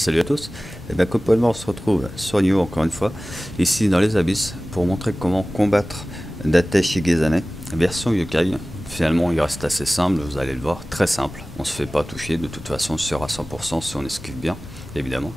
Salut à tous, et bien complètement on se retrouve sur Nioh encore une fois, ici dans les abysses, pour montrer comment combattre Date Shigezane, version yokai. Finalement il reste assez simple, vous allez le voir, très simple, on se fait pas toucher, de toute façon sur à 100% si on esquive bien, évidemment.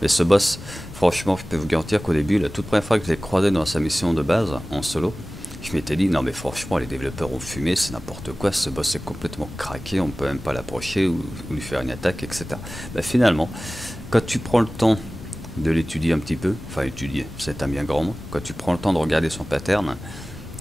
Mais ce boss, franchement je peux vous garantir qu'au début, la toute première fois que je l'ai croisé dans sa mission de base, en solo, je m'étais dit, non mais franchement, les développeurs ont fumé, c'est n'importe quoi, ce boss est complètement craqué, on peut même pas l'approcher ou, lui faire une attaque, etc. Ben, finalement, quand tu prends le temps de l'étudier un petit peu, enfin étudier, c'est un bien grand mot, quand tu prends le temps de regarder son pattern,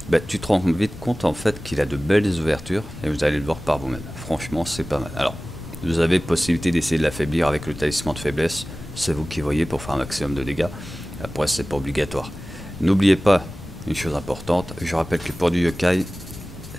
ben, tu te rends vite compte en fait qu'il a de belles ouvertures, et vous allez le voir par vous-même. Franchement, c'est pas mal. Alors, vous avez possibilité d'essayer de l'affaiblir avec le talisman de faiblesse, c'est vous qui voyez pour faire un maximum de dégâts. Après, c'est pas obligatoire. N'oubliez pas une chose importante, je rappelle que pour du yokai,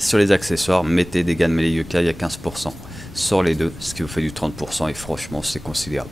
sur les accessoires, mettez des de mêlée yokai à 15%. Sur les deux, ce qui vous fait du 30% et franchement c'est considérable.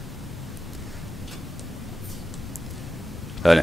Allez,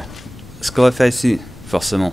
ce qu'on va faire ici, forcément,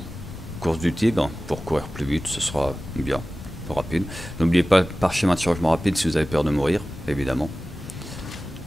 course du tigre, pour courir plus vite, ce sera bien, plus rapide. N'oubliez pas par schéma de changement rapide si vous avez peur de mourir, évidemment.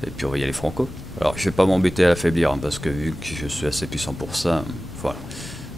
Et puis on va y aller franco. Alors je vais pas m'embêter à l'affaiblir, hein, parce que vu que je suis assez puissant pour ça, voilà.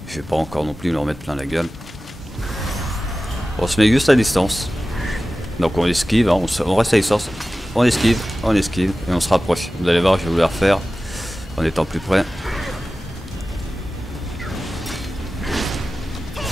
Je vais pas encore non plus leur mettre plein la gueule. On se met juste à distance. Donc on esquive, hein, on, reste à distance. On esquive, on esquive et on se rapproche. Vous allez voir, je vais vous le refaire en étant plus près.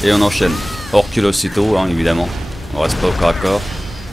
Et on enchaîne. On recule aussitôt, hein, évidemment. On reste pas au corps à corps.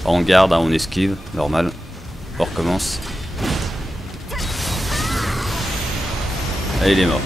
On garde, hein, on esquive, normal. On recommence. Et il est mort.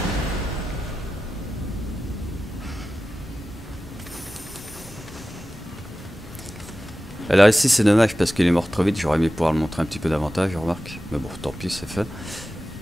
Alors ici c'est dommage parce qu'il est mort trop vite, j'aurais aimé pouvoir le montrer un petit peu davantage, je remarque. Mais bon, tant pis, c'est fait.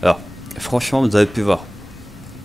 Alors, franchement, vous avez pu voir,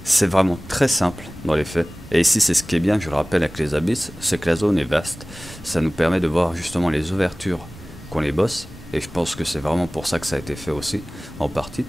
c'est vraiment très simple dans les faits. Et ici, c'est ce qui est bien, je le rappelle avec les abysses, c'est que la zone est vaste. Ça nous permet de voir justement les ouvertures qu'on les bosse. Et je pense que c'est vraiment pour ça que ça a été fait aussi, en partie.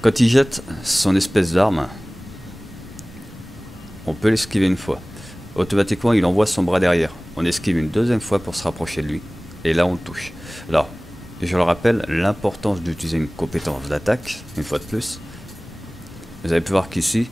Quand il jette son espèce d'arme, on peut l'esquiver une fois. Automatiquement, il envoie son bras derrière on esquive une deuxième fois pour se rapprocher de lui, et là on le touche. Alors, je le rappelle, l'importance d'utiliser une compétence d'attaque, une fois de plus. Vous avez pu voir qu'ici,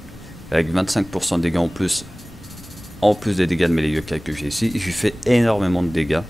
avec 25% de dégâts en plus, en plus des dégâts de mêlée yokai que j'ai ici, je lui fais énormément de dégâts,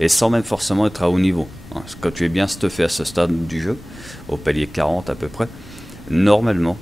et sans même forcément être à haut niveau. Hein, quand tu es bien stuffé à ce stade du jeu, au palier 40 à peu près, normalement,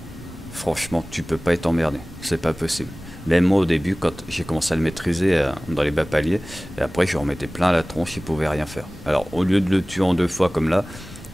franchement, tu peux pas être emmerdé. C'est pas possible. Même moi au début, quand j'ai commencé à le maîtriser euh, dans les bas paliers, et après je remettais plein la tronche, il pouvait rien faire. Alors au lieu de le tuer en deux fois comme là,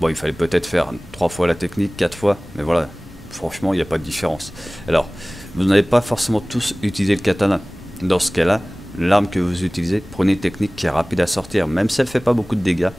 bon il fallait peut-être faire trois fois la technique, quatre fois, mais voilà, franchement il n'y a pas de différence. Alors, vous n'avez pas forcément tous utilisé le katana. Dans ce cas-là, l'arme que vous utilisez, prenez une technique qui est rapide à sortir, même si elle ne fait pas beaucoup de dégâts.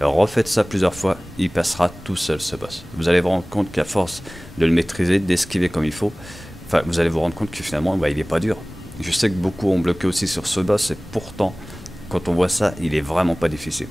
refaites ça plusieurs fois, il passera tout seul ce boss. Vous allez vous rendre compte qu'à force de le maîtriser, d'esquiver comme il faut, vous allez vous rendre compte que finalement, bah, il n'est pas dur. Je sais que beaucoup ont bloqué aussi sur ce boss, et pourtant, quand on voit ça, il est vraiment pas difficile.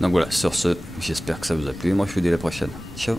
Donc voilà, sur ce, j'espère que ça vous a plu. Moi, je vous dis à la prochaine. Ciao